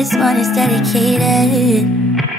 This one is dedicated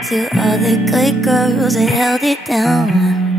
to all the good girls that held it down.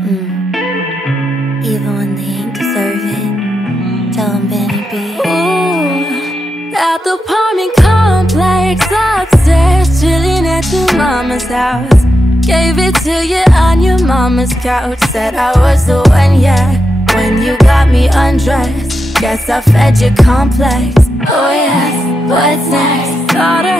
Mm. Even when they ain't deserve it. Tell them Vannybee. Ooh, at the apartment complex upstairs, chilling at your mama's house. Gave it to you on your mama's couch. Said I was the one, yeah. When you got me undressed, guess I fed your complex. Oh, yes, what's next? Got her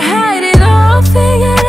hide it all figured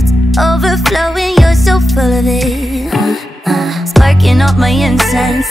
It's overflowing, you're so full of it. Sparking up my incense.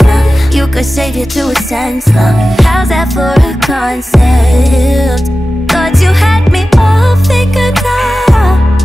You could save it to a sense. How's that for a concept? Thought you had me all figured out.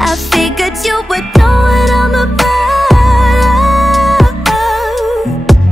I figured you would know what I'm about.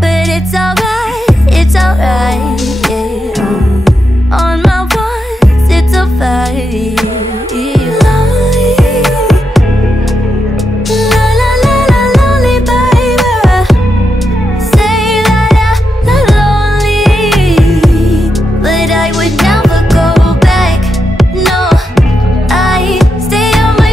But it's alright, it's alright.